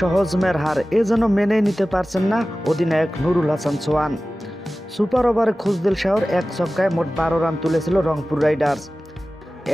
সহজ হার এ যেন মেনেই নিতে পারছেন না অধিনায়ক নুরুল হাসান সোয়ান সুপার ওভারে খুজদিল শাহর এক ছক্কায় মোট বারো রান তুলেছিল রংপুর রাইডার্স।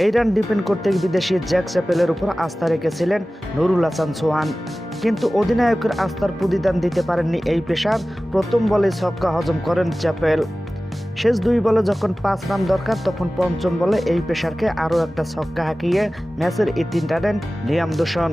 এই রান ডিপেন্ড করতে বিদেশি জ্যাক চ্যাপেলের উপর আস্থা রেখেছিলেন নুরুল হাসান সোহান। কিন্তু অধিনায়কের আস্থার প্রতিদান দিতে পারেননি এই পেশার প্রথম বলে ছক্কা হজম করেন চ্যাপেল। শেষ দুই বলে যখন পাঁচ রান দরকার, তখন পঞ্চম বলে এই পেশারকে আরও একটা ছক্কা হাঁকিয়ে ম্যাচের ইতিন টানেন লিয়াম দূষণ।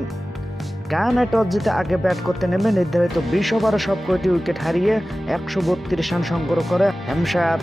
গায়ানায় টস জিতে আগে ব্যাট করতে নেমে নির্ধারিত বিশ ওভারে সব কয়টি উইকেট হারিয়ে একশো বত্রিশ রান সংগ্রহ করে হ্যামশায়ার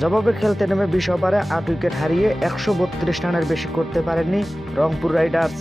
জবাবে খেলতে নেমে বিশ ওভারে আট উইকেট হারিয়ে একশো বত্রিশ রানের বেশি করতে পারেননি রংপুর রাইডার্স।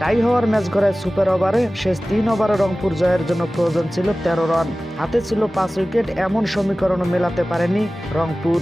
টাই হওয়ার ম্যাচ গড়ায় সুপার ওভারে শেষ তিন ওভারে রংপুর জয়ের জন্য প্রয়োজন ছিল তেরো রান। হাতে ছিল পাঁচ উইকেট, এমন সমীকরণও মেলাতে পারেনি রংপুর।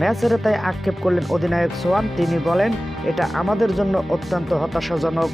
ম্যাচ হেরে তাই আক্ষেপ করলেন অধিনায়ক সোয়ান তিনি বলেন, এটা আমাদের জন্য অত্যন্ত হতাশাজনক।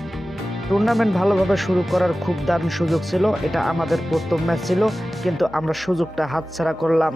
টুর্নামেন্ট ভালোভাবে শুরু করার খুব দারুণ সুযোগ ছিল। এটা আমাদের প্রথম ম্যাচ ছিল, কিন্তু আমরা সুযোগটা হাতছাড়া করলাম।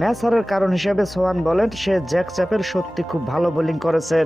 ম্যাচ হারের কারণ হিসেবে সোয়ান বলেন, সে জ্যাক চ্যাপেল সত্যি খুব ভালো বোলিং করেছে।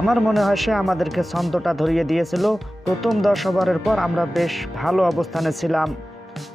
আমার মনে হয় সে আমাদেরকে ছন্দটা ধরিয়ে দিয়েছিল। প্রথম দশ ওভারের পর আমরা বেশ ভালো অবস্থানে ছিলাম।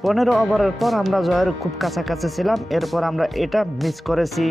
পনেরো ওভারের পর আমরা জয়ের খুব কাছাকাছি ছিলাম, এরপর আমরা এটা মিস করেছি।